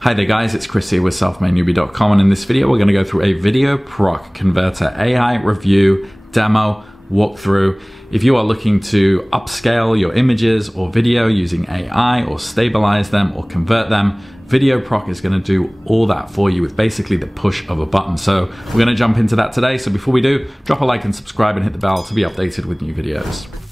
Hi there guys, it's Chris here with selfmadenewbie.com and in this video we're going to go through a video proc converter AI review demo walkthrough. If you are looking to upscale your images or video using AI or stabilize them or convert them, Video Proc is going to do all that for you with basically the push of a button. So we're going to jump into that today. So before we do, drop a like and subscribe and hit the bell to be updated with new videos.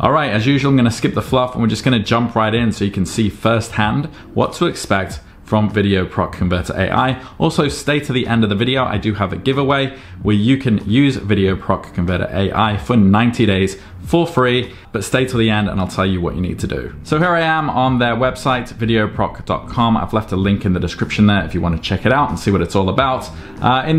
All right, as usual, I'm gonna skip the fluff and we're just gonna jump right in so you can see firsthand what to expect from Video Proc Converter AI. Also, stay to the end of the video. I do have a giveaway where you can use Video Proc Converter AI for 90 days for free, but stay to the end and I'll tell you what you need to do. So here I am on their website, videoproc.com. I've left a link in the description there if you want to check it out and see what it's all about. Uh, in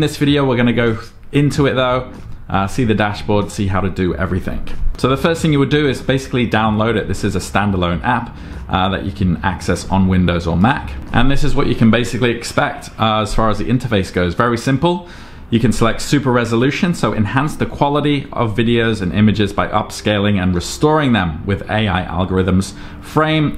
this video, we're gonna go into it though uh, see the dashboard, see how to do everything. So the first thing you would do is basically download it. This is a standalone app uh, that you can access on Windows or Mac. And this is what you can basically expect uh, as far as the interface goes. Very simple. You can select super resolution, so enhance the quality of videos and images by upscaling and restoring them with AI algorithms. Frame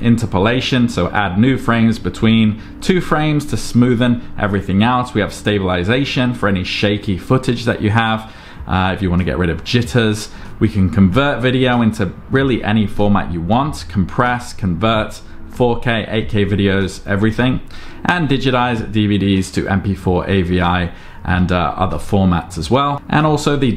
interpolation, so add new frames between two frames to smoothen everything out. We have stabilization for any shaky footage that you have. Uh, if you want to get rid of jitters, we can convert video into really any format you want, compress, convert, 4K, 8K videos, everything, and digitize DVDs to MP4, AVI, and uh, other formats as well. And also the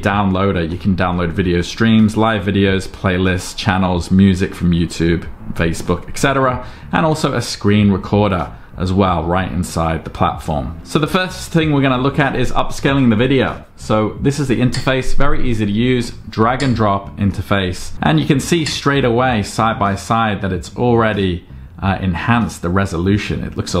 downloader, you can download video streams, live videos, playlists, channels, music from YouTube, Facebook, etc. And also a screen recorder as well right inside the platform. So the first thing we're gonna look at is upscaling the video. So this is the interface, very easy to use, drag and drop interface. And you can see straight away side by side that it's already uh, enhanced the resolution. It looks a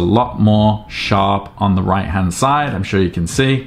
lot more sharp on the right hand side, I'm sure you can see.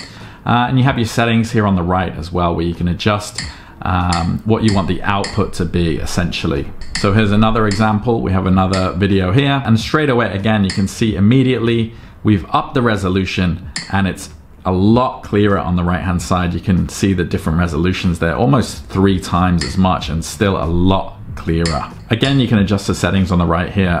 Uh, and you have your settings here on the right as well where you can adjust um, what you want the output to be essentially. So here's another example. We have another video here and straight away again you can see immediately we've upped the resolution and it's a lot clearer on the right hand side. You can see the different resolutions there, almost three times as much and still a lot clearer. Again, you can adjust the settings on the right here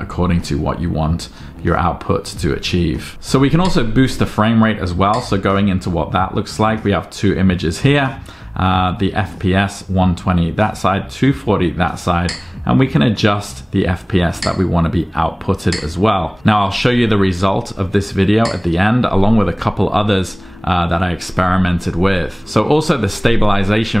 according to what you want your output to achieve. So we can also boost the frame rate as well. So going into what that looks like, we have two images here uh, the FPS 120 that side, 240 that side, and we can adjust the FPS that we want to be outputted as well. Now I'll show you the result of this video at the end, along with a couple others uh, that I experimented with. So also the stabilization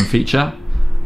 feature.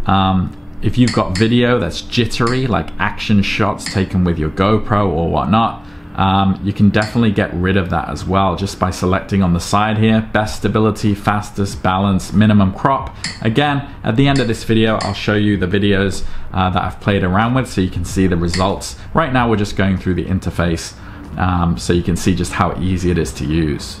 Um, if you've got video that's jittery, like action shots taken with your GoPro or whatnot, um, you can definitely get rid of that as well just by selecting on the side here best stability fastest balance minimum crop. Again at the end of this video I'll show you the videos uh, that I've played around with so you can see the results. Right now we're just going through the interface um, so you can see just how easy it is to use.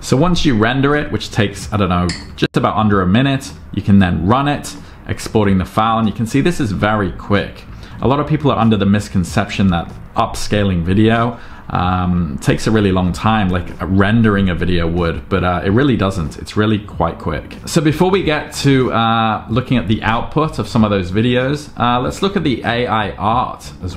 So once you render it which takes I don't know just about under a minute you can then run it exporting the file and you can see this is very quick. A lot of people are under the misconception that upscaling video um, takes a really long time, like rendering a video would, but uh, it really doesn't. It's really quite quick. So before we get to uh, looking at the output of some of those videos, uh, let's look at the AI art as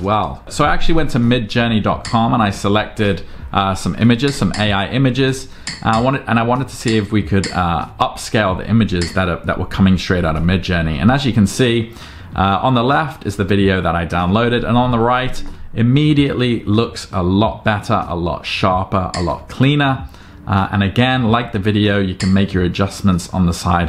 well. So I actually went to midjourney.com and I selected uh, some images, some AI images, uh, wanted, and I wanted to see if we could uh, upscale the images that, are, that were coming straight out of Midjourney. And as you can see, on the left is the video that I downloaded, and on the right immediately looks a lot better, a lot sharper, a lot cleaner. Uh, and again, like the video, you can make your adjustments on the side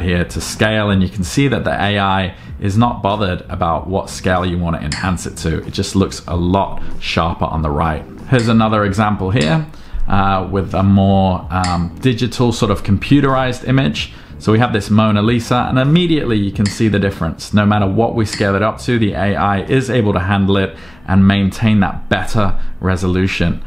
here to scale and you can see that the AI is not bothered about what scale you want to enhance it to. It just looks a lot sharper on the right. Here's another example here uh, with a more um, digital sort of computerized image. So we have this Mona Lisa and immediately you can see the difference. No matter what we scale it up to, the AI is able to handle it and maintain that better resolution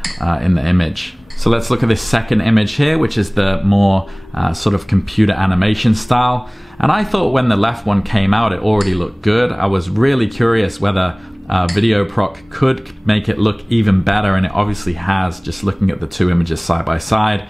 uh, in the image. So let's look at this second image here, which is the more uh, sort of computer animation style. And I thought when the left one came out, it already looked good. I was really curious whether uh, Video Proc could make it look even better, and it obviously has, just looking at the two images side by side.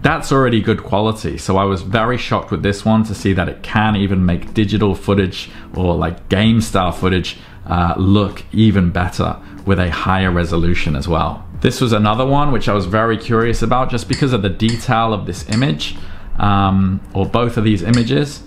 That's already good quality, so I was very shocked with this one to see that it can even make digital footage or like game style footage uh, look even better with a higher resolution as well. This was another one which I was very curious about just because of the detail of this image, um, or both of these images.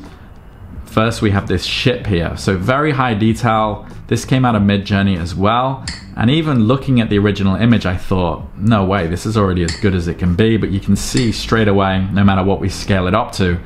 First, we have this ship here. So very high detail. This came out of Midjourney as well. And even looking at the original image, I thought, no way, this is already as good as it can be. But you can see straight away, no matter what we scale it up to,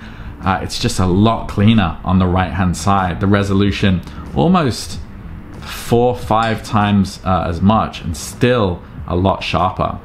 uh, it's just a lot cleaner on the right hand side. The resolution almost four, five times uh, as much and still a lot sharper.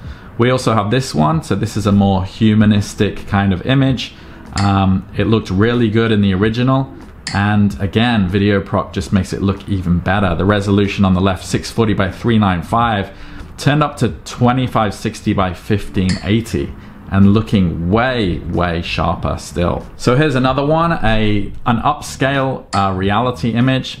We also have this one. So this is a more humanistic kind of image. Um, it looked really good in the original. And again, VideoProc just makes it look even better. The resolution on the left, 640 by 395, turned up to 2560 by 1580 and looking way, way sharper still. So here's another one, a an upscale uh, reality image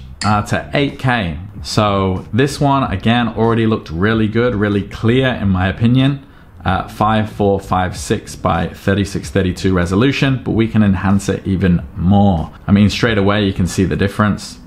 uh, to 8K. So this one, again, already looked really good, really clear in my opinion uh, 5456 by 3632 resolution, but we can enhance it even more. I mean, straight away you can see the difference.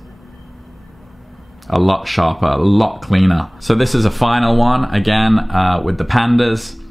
A lot sharper, a lot cleaner. So this is a final one, again, uh, with the pandas.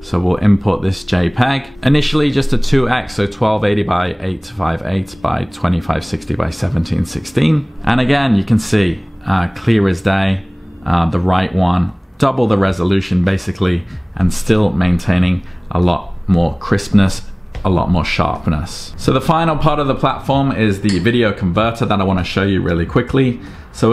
So we'll import this JPEG. Initially just a 2x, so 1280 by 858 by 2560 by 1716. And again, you can see uh, clear as day, uh, the right one double the resolution basically and still maintaining a lot more crispness a lot more sharpness. So the final part of the platform is the video converter that I want to show you really quickly. So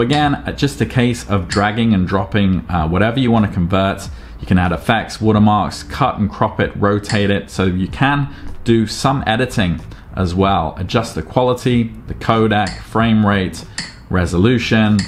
again, just a case of dragging and dropping uh, whatever you want to convert. You can add effects, watermarks, cut and crop it, rotate it. So you can do some editing as well. Adjust the quality, the codec, frame rate, resolution,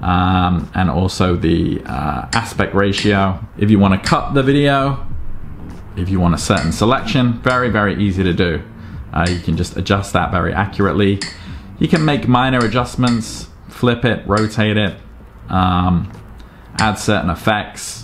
um, and also the uh, aspect ratio. If you want to cut the video, if you want a certain selection, very, very easy to do. Uh, you can just adjust that very accurately. You can make minor adjustments, flip it, rotate it, um, add certain effects,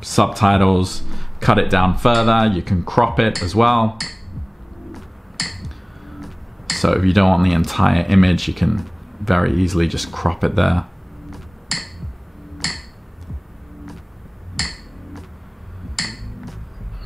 subtitles, cut it down further. You can crop it as well. So if you don't want the entire image, you can very easily just crop it there.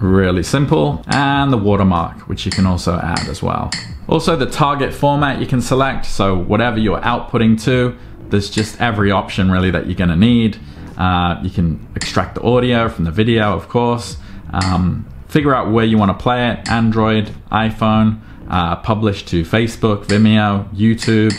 really simple, and the watermark, which you can also add as well. Also the target format you can select, so whatever you're outputting to, there's just every option really that you're gonna need. Uh, you can extract the audio from the video, of course. Um, figure out where you wanna play it, Android, iPhone, uh, publish to Facebook, Vimeo, YouTube,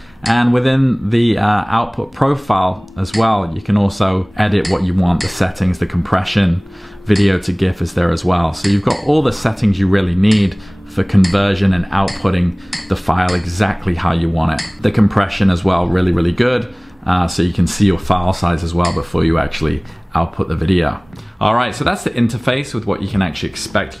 and within the uh, output profile as well, you can also edit what you want, the settings, the compression, video to GIF is there as well. So you've got all the settings you really need for conversion and outputting the file exactly how you want it. The compression as well, really, really good. Uh, so you can see your file size as well before you actually output the video. All right, so that's the interface with what you can actually expect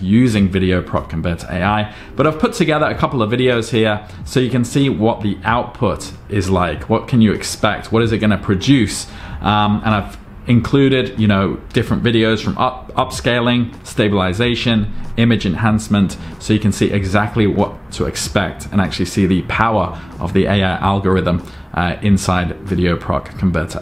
using VideoProc Converter AI. But I've put together a couple of videos here so you can see what the output is like. What can you expect? What is it gonna produce? Um, and I've included, you know, different videos from up, upscaling, stabilization, image enhancement, so you can see exactly what to expect and actually see the power of the AI algorithm uh, inside VideoProc Converter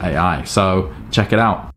AI. So check it out.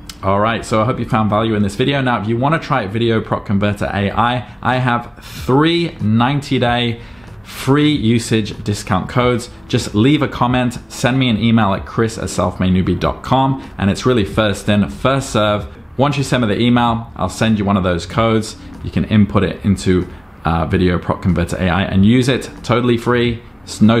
All right, so I hope you found value in this video. Now, if you wanna try VideoProc Converter AI, I have three 90-day free usage discount codes. Just leave a comment, send me an email at chris at selfmadenewbie.com, and it's really first in, first serve. Once you send me the email, I'll send you one of those codes. You can input it into uh, VideoProc Converter AI and use it totally free, no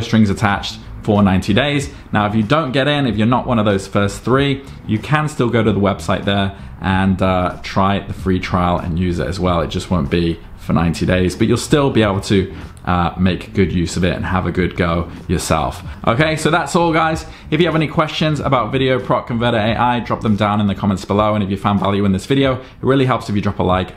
strings attached for 90 days. Now, if you don't get in, if you're not one of those first three, you can still go to the website there and uh, try the free trial and use it as well. It just won't be for 90 days, but you'll still be able to uh, make good use of it and have a good go yourself. Okay, so that's all guys. If you have any questions about VideoProc Converter AI, drop them down in the comments below. And if you found value in this video, it really helps if you drop a like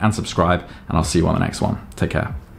and subscribe, and I'll see you on the next one. Take care.